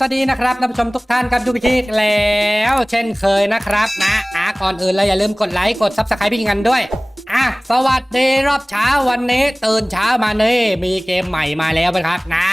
สวัสดีนะครับท่านผู้ชมทุกท่านครับดูพิธีแล้วเช่นเคยนะครับนะอะก่อนอื่นเลยอย่าลืมกดไลค์กดซับสไครป์พี่กันด้วยอะสวัสดีรอบเช้าวันนี้ตื่นเช้ามาเนี่มีเกมใหม่มาแล้วนะครับนะ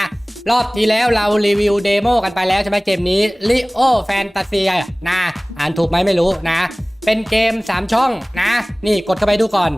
รอบที่แล้วเรารีวิวเดโมกันไปแล้วใช่ไหมเกมนี้ Leo Fantasy นะอ่านถูกไหมไม่รู้นะ เป็นเกม 3 ช่องนะ นี่กดเข้าไปดูก่อน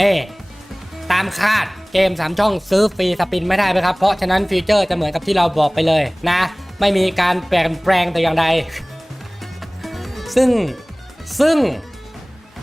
นี่ตามคาด เกม 3 ช่องซื้อฟรีสปินไม่ได้ไหมครับ เพราะฉะนั้นฟีเจอร์จะเหมือนกับที่เราบอกไปเลยนะ ไม่มีการแปลงแปลงแต่อย่างใด ซึ่งซึ่ง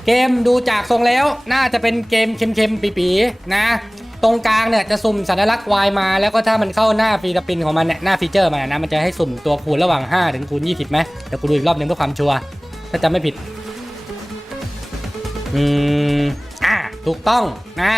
เกมดูจากทรงแล้วน่าจะเป็นเกมเค็มๆปีๆนะ ตรงกลางเนี่ยจะสุ่มสัญลักษณ์ Y มา แล้วก็ถ้ามันเข้าหน้าฟรีสปินของมันเนี่ยหน้าฟีเจอร์มันนะมันจะให้สุ่มตัวคูณระหว่าง 5 ถึงคูณ 20ไหมเดี๋ยวกูดูอีกรอบหนึงเพื่อความชัวร์ถ้าจำไม่ผิด อืม อะถูกต้องนะ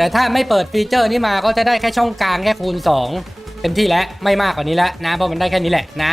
แต่ถ้าไม่เปิดฟีเจอร์นี้มาก็จะได้แค่ช่องกลางแค่คูณ 2 เต็มที่แล้วไม่มากกว่านี้แล้วนะเพราะมันได้แค่นี้แหละนะ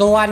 ส่วน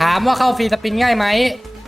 ถามว่าเข้าฟรีสปินง่ายไหม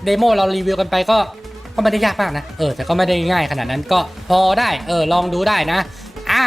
เดโมเรารีวิวกันไปก็ก็ไม่ได้ยากมากนะเออแต่ก็ไม่ได้ง่ายขนาดนั้นก็พอได้เออลองดูได้นะอะ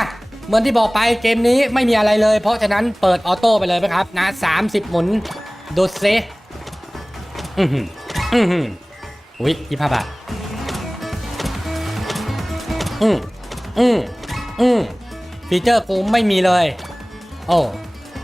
เหมือนที่บอกไปเกมนี้ไม่มีอะไรเลย เพราะฉะนั้นเปิดออโต้ไปเลยไหมครับนะ30 หมุนดูเซอือหืออือหืออุ้ยยี่ห้าบาท อืมอืมอืมฟีเจอร์กูไม่มีเลย โอ้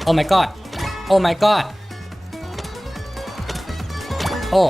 โอ้ my god โอ้ my god โอ้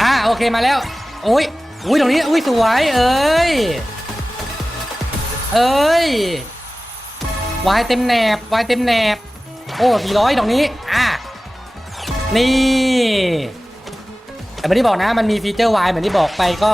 อ่าโอเคมาแล้ว โอ้ยอุ้ยตรงนี้ อุ้ยสวย เอ้ย เอ้ยวายเต็มแหนบวายเต็มแหนบ โอ้สี่ร้อยตรงนี้ อะ นี่ แต่ไม่ได้บอกนะ มันมีฟีเจอร์วายเหมือนที่บอกไปก็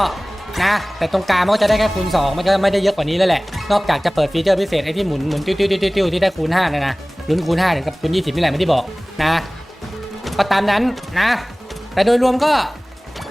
นะ แต่ตรงกลางมันก็จะได้แค่คูณ2 มันก็ไม่ได้เยอะกว่านี้แล้วแหละ นอกจากจะเปิดฟีเจอร์พิเศษไอ้ที่หมุนหมุนติ้วติ้วติ้วติ้วที่ได้คูณ5นะนะลุ้นคูณ5ถึงกับคูณ20นี่แหละไม่ได้บอกนะก็ตามนั้นนะ แต่โดยรวมก็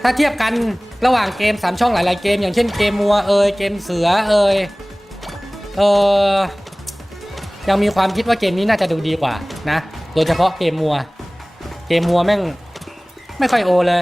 ถ้าเทียบกันระหว่างเกม 3 ช่องหลาย ๆ เกม อย่างเช่นเกมมัวเอยเกมเสือเอยเออยังมีความคิดว่าเกมนี้น่าจะดูดีกว่านะโดยเฉพาะเกมมัว เกมมัวแม่งไม่ค่อยโอเลย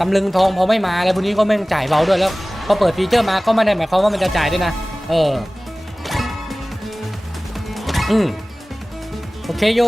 ตำลึงทองพอไม่มาแล้วพวกนี้ก็แม่งจ่ายเบาด้วยแล้ว พอเปิดฟีเจอร์มาก็ไม่ได้หมายความว่ามันจะจ่ายด้วยนะ เออ อืมโอเคโย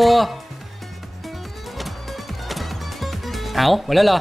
เอาหมดแล้วเหรอ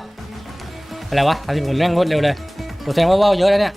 อะไรวะทำที่ผมแม่งรวดเร็วเลยผมแสดงว่าว่าวเยอะแล้วเนี่ย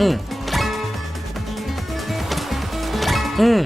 อืมอืม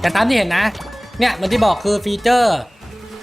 แต่ตามที่เห็นนะ เนี่ยมือนที่บอกคือฟีเจอร์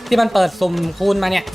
ที่มันเปิดสุ่มคูณมาเนี่ย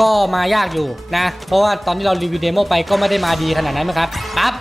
ก็มายากอยู่นะ เพราะว่าตอนที่เรารีวิวเดโมไปก็ไม่ได้มาดีขนาดนั้นนะครับปั๊บ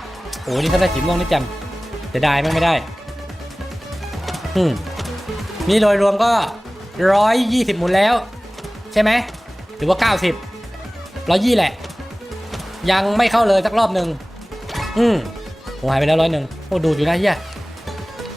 โอ้นี่ถ้าได้สีม่วงนี่จำจะได้ไมไม่ได้อืมนี่โดยรวมก็ 120 หมุนแล้ว ใช่ไหมหรือว่า 90 120 แหละ ยังไม่เข้าเลยสักรอบหนึ่งอืมโอ้หายไปแล้วร้อยหนึ่งโอ้ดูดอยู่นะเฮีย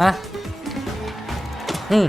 ฮะอืม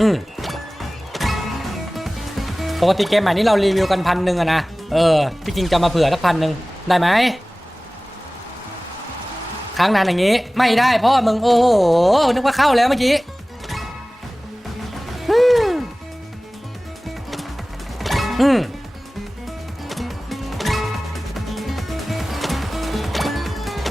อืม ปกติเกมใหม่นี้เรารีวิวกันพันหนึ่งอะนะ เออ พี่จริงจะมาเผื่อสักพันหนึ่งได้ไหมค้างนานอย่างนี้ ไม่ได้เพราะว่ามึงโอ้โห นึกว่าเข้าแล้วเมื่อกี้อืม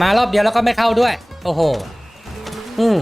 มารอบเดียวแล้วก็ไม่เข้าด้วย โอ้โห อืม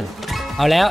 เอาแล้ว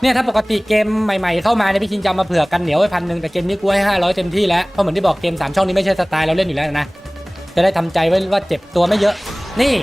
เนี่ยถ้าปกติเกมใหม่ๆเข้ามาเนี่ยพี่ชินจะมาเผื่อกันเหนียวไว้พันหนึ่งแต่เกมนี้กูให้ห้าร้อยเต็มที่แล้วเพราะเหมือนที่บอกเกมสามช่องนี้ไม่ใช่สไตล์เราเล่นอยู่แล้วนะจะได้ทำใจไว้ว่าเจ็บตัวไม่เยอะ นี่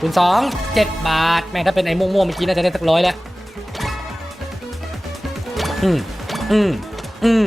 คูณสองเจ็ดบาท แม่ถ้าเป็นไอ้ม่วงๆเมื่อกี้น่าจะได้สักร้อยแล้วอืมอืมอืม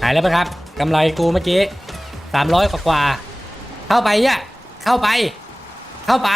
หายแล้วปะครับกำไรกูเมื่อกี้สามร้อยกว่าๆเข้าไปอะเข้าไป เข้าไป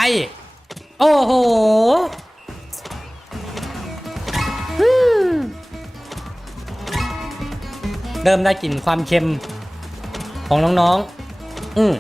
โอ้โห เริ่มได้กลิ่นความเค็มของน้องๆ อืม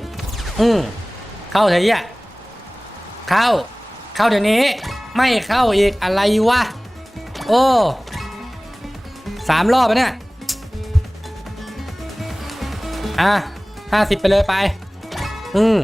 อืมเข้าเถอะอะเข้า เข้าเดี๋ยวนี้ ไม่เข้าอีกอะไรวะ โอ้ สามรอบแล้วเนี่ย อะห้าสิบไปเลยไป อืม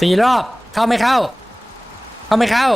สี่รอบ เข้าไม่เข้า เข้าไม่เข้า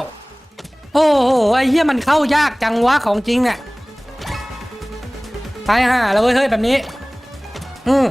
โอ้โห ไอ้เหี้ยมันเข้ายากจังวะของจริงเนี่ย ตายห่าแล้วเว้ยเฮ้ยแบบนี้ อืม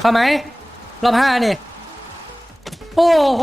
เข้าไหมรอบห้านี่ โอ้โห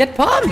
ยัดพร้อม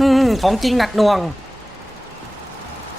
อืมของจริงหนักหน่วง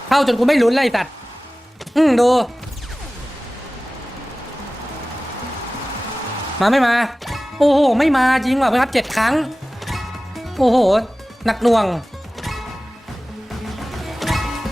เข้าจนกูไม่ลุ้นเลยสัตว์ อืมดู มาไม่มา โอ้โห ไม่มาจริงว่ะครับเจ็ดครั้ง โอ้โห หนักหน่วง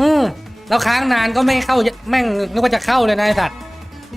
อืมแล้วค้างนานก็ไม่เข้าแม่งนึกว่าจะเข้าเลยนะไอ้สัตว์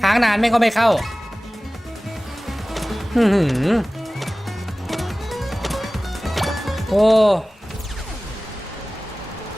ค้างนานแม่งก็ไม่เข้า อือหือโอ้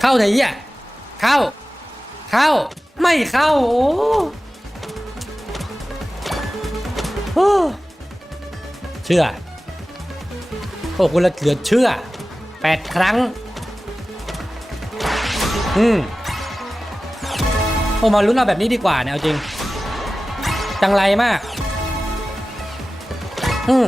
เข้าไหนอะเข้า เข้า ไม่เข้า โอ้โอ้ เชื่อโอ้คุณละเหลือเชื่อแปดครั้ง อืมโอ้มาลุ้นเอาแบบนี้ดีกว่าเนี่ยเอาจริง จังไรมาก อืม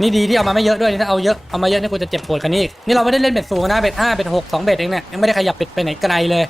นี่ดีที่เอามาไม่เยอะด้วยนี่ถ้าเอาเยอะเอามาเยอะนี่กูจะเจ็บปวดกันนี่นี่เราไม่ได้เล่นเบ็ดสูงนะเบ็ดห้าเบ็ดหกสองเบ็ดเองเนี่ยยังไม่ได้ขยับเบ็ดไปไหนไกลเลย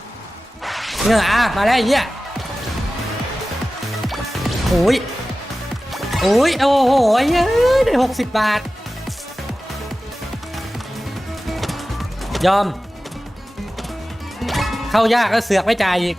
เนี่ยอะมาแล้วไอ้เหี้ยโอ้ย อ้ยโอ้โหไอ้เหี้ยได้หกสิบบาท ยอม เข้ายากแล้วเสือกไม่จ่ายอีก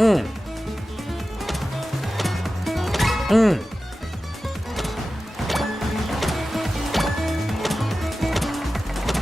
อืมอืม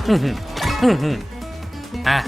อืมอืมอืมอะ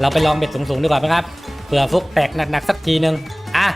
เราไปลองเบ็ดสูงๆดีกว่าไหมครับ เผื่อฟุกแตกหนักๆสักทีนึง อะ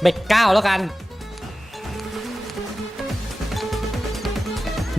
เบ็ดเก้าแล้วกัน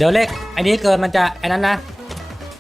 ดี๋ยวเลขอันนี้เกินมันจะอ้นั้นนะ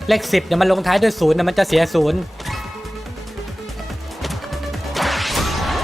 เลขสิบเดี๋ยวมันลงท้ายด้วยศูนย์เดี๋ยวมันจะเสียศูนย์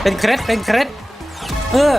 เป็นเครดเป็นเครดเออ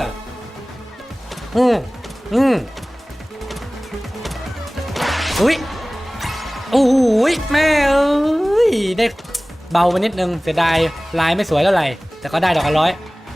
อืมอืมอุ้ยโอ้ยแม่เอ้ยได้เบาไปนิดนึงเสียดายลายไม่สวยเท่าไหร่แต่ก็ได้ดอกละร้อย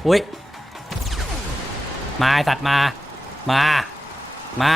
อุ้ยมาสัตว์มา มา มา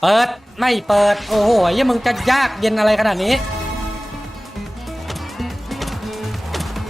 เปิดไม่เปิด โอ้โหยังมึงจะยากเย็นอะไรขนาดนี้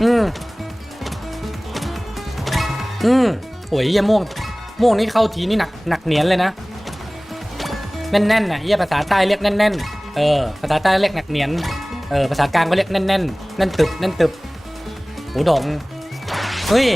อืมอืมโอ้ยเยี่ยม่วง ม่วงนี่เข้าทีนี่หนักหนักเหนียนเลยนะแน่นๆน่ะเยี่ยภาษาใต้เรียกแน่น ๆ เออ ภาษาใต้เรียกหนักเหนียน เออ ภาษากลางก็เรียกแน่นๆแน่นตึบแน่นตึบหูดองเฮ้ย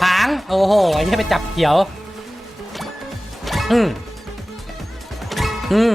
ผาง โอ้โหไอ้ที่ไปจับเขียว อืม อืม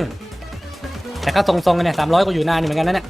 แต่ก็ทรงๆกันเนี่ยสามร้อยก็อยู่นานอยู่เหมือนกันนะเนี่ย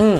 อืม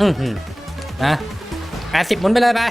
อืมอืมนะแปดสิบหมุนไปเลยไป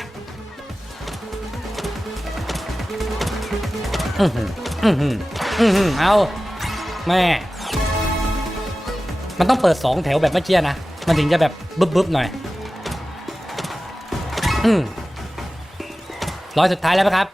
อืมอืมอืมอืมอืมอืมเอาแม่ มันต้องเปิดสองแถวแบบเมื่อกี้นะ มันถึงจะแบบบึ๊บบึ๊บหน่อย อืมร้อยสุดท้ายแล้วไหมครับ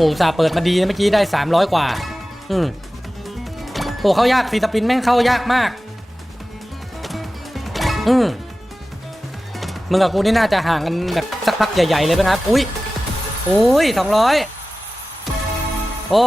อ้ซาเปิดมาดีนะเมื่อกี้ได้สามร้อยกว่า อืมโอ้เข้ายากฟรีสปินแม่งเข้ายากมาก อืมมึงกับกูนี่น่าจะห่างกันแบบสักพักใหญ่ๆเลยไหมครับ อุ้ยอุ้ยสองร้อยโอ้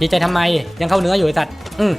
ดีใจทำไมยังเข้าเนื้ออยู่ไอ้สัตว์อืม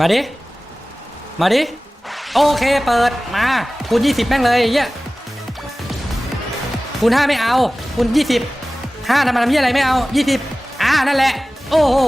มาดิ มาดิ โอเคเปิดมาคูณ20 แม่งเลยเหี้ยคูณ5ไม่เอาคูณ20 5ทำมาทำเหี้ยอะไรไม่เอา 20 อ่านั่นแหละ โอ้โห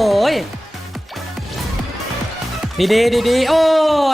ดีดีดีดีโอ้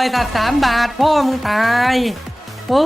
ยสัตว์สามบาทพ่อมึงตาย โอ้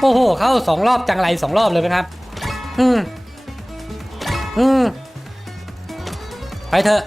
โอ้โห เข้าสองรอบจังไรสองรอบเลยไหมครับ อืม อืม ไปเถอะ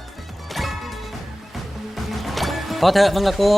พอเถอะมึงกับกู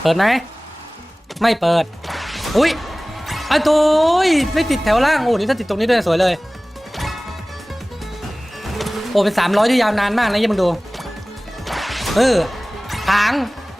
เปิดไหม ไม่เปิด อุ้ยไอ้ตัวยไม่ติดแถวล่าง โอ้นี่ถ้าติดตรงนี้ด้วยสวยเลย โอ้เป็นสามร้อยที่ยาวนานมากนะยี่มึงดู เออหาง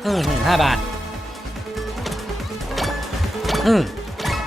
อืมห้าบาท อืม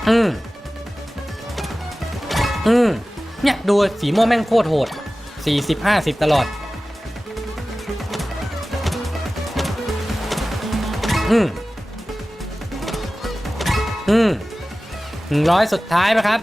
อืมอืมเนี่ย ดูสีม่วงแม่งโคตรโหดสี่สิบห้าสิบตลอด อืมอืมหนึ่งร้อยสุดท้ายไหมครับ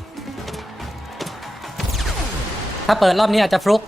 ถ้าเปิดรอบนี้อาจจะฟลุก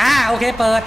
อ่าโอเคเปิด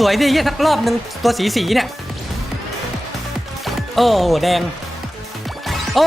สวยๆสิเยี่ยสักรอบหนึ่งตัวสีสีๆเนี่ย โอ้แดง โอ้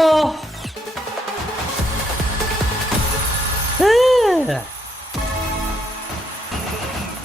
เอ้อ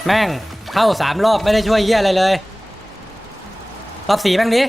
แม่งเข้าสามรอบไม่ได้ช่วยเยี่ยอะไรเลย รอบสีแม่งดิ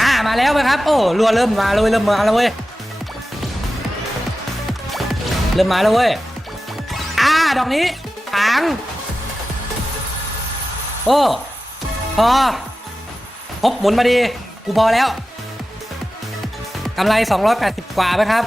อ่ามาแล้วไหมครับ โอ้รัวเริ่มมาแล้วเว้ยเริ่มมาแล้วเว้ยเริ่มมาแล้วเว้ยอ่าดอกนี้ถางโอ้พอครบหมุนมาดี กูพอแล้วกำไร 280 กว่าไหมครับ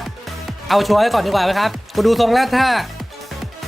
เอาชัวร์ไว้ก่อนดีกว่าไหมครับ กูดูทรงแล้วถ้า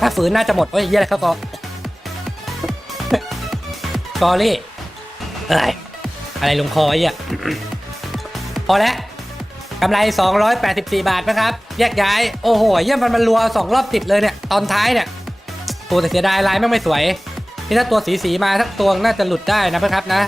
ถ้าฝืนน่าจะหมดโอ้ยเยี่ยอะไรครับกอกอรี่เอ้ย อะไรลงคอไอ้เหี้ยพอแล้วกำไร 284 บาทนะครับ แยกย้าย โอ้โห เยี่ยมมันมันรัวสองรอบติดเลยเนี่ย ตอนท้ายเนี่ยตัวแต่เสียดายลายแม่งไม่สวย นี่ถ้าตัวสีสีมาทักตัวน่าจะหลุดได้นะครับนะ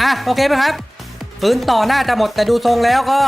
อะ โอเคไหมครับ ฝืนต่อน่าจะหมดแต่ดูทรงแล้วก็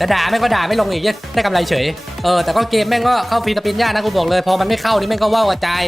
จะด่าแม่งก็ด่าไม่ลงอีกได้กำไรเฉย เออ แต่ก็เกมแม่งก็เข้าฟรีสปินยากนะกูบอกเลย พอมันไม่เข้านี่แม่งก็ว่าวกระจาย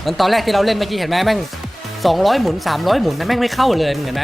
เหมือนตอนแรกที่เราเล่นเมื่อกี้เห็นไหมแม่ง200 หมุน 300 หมุนนะแม่งไม่เข้าเลยเห็นไหม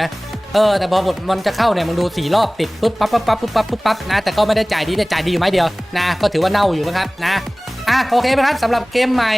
เออแต่พอบทมันจะเข้าเนี่ยมึงดูสี่รอบติดปุ๊บปั๊บปั๊บปั๊บปุ๊บปั๊บปุ๊บปั๊บนะแต่ก็ไม่ได้จ่ายดีได้จ่ายดีอยู่ไม้เดียวนะก็ถือว่าเน่าอยู่นะครับนะอะโอเคไหมครับสำหรับเกมใหม่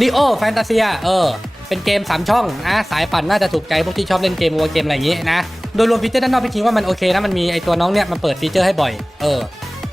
l ีโอแฟนตาเซียเออเป็นเกม 3 ช่องนะสายปั่นน่าจะถูกใจพวกที่ชอบเล่นเกมวัวเกมอะไรอย่างนี้นะโดยรวมฟีเจอร์ด้านนอกพี่คิดว่ามันโอเคนะมันมีไอตัวน้องเนี่ยมันเปิดฟีเจอร์ให้บ่อยเออ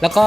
แล้วก็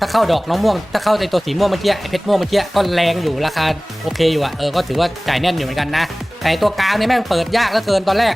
ถ้าเข้าดอกน้องม่วง ถ้าเข้าในตัวสีม่วงเมื่อกี้ไอเพชรม่วงเมื่อกี้ก็แรงอยู่ราคาโอเคอยู่อะเออก็ถือว่าจ่ายแน่นอยู่เหมือนกันนะแต่ตัวกลางเนี่ยแม่งเปิดยากเหลือเกินตอนแรก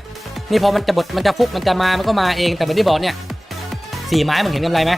นี่พอมันจะบดมันจะฟุกมันจะมามันก็มาเองแต่เหมือนที่บอกเนี่ยสี่ไม้มึงเห็นกำไรไหม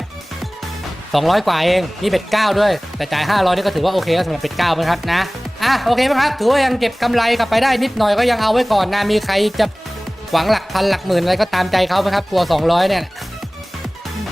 สองร้อยกว่าเองนี่เป็ดเก้าด้วย แต่จ่ายห้าร้อยนี่ก็ถือว่าโอเคสำหรับเป็ดเก้านะครับนะอะโอเคไหมครับถือว่ายังเก็บกำไรกลับไปได้นิดหน่อยก็ยังเอาไว้ก่อนนะมีใครจะหวังหลักพันหลักหมื่นอะไรก็ตามใจเขาไหมครับตัวสองร้อยเนี่ย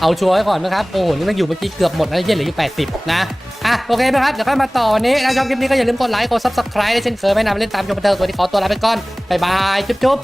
เอาชัวร์ไว้ก่อนนะครับโอ้โหนี่มันอยู่เมื่อกี้เกือบหมดแล้วเย็นเหลืออยู่80นะอะโอเคไหมครับเดี๋ยวค่อยมาต่อวันนี้นะชอบคลิปนี้ก็อย่าลืมกดไลค์กด subscribe ได้เช่นเคยไม่นำเล่นตามชมบันเทิงตัวที่ขอตัวลาไปก่อนบ๊ายบายจุ๊บ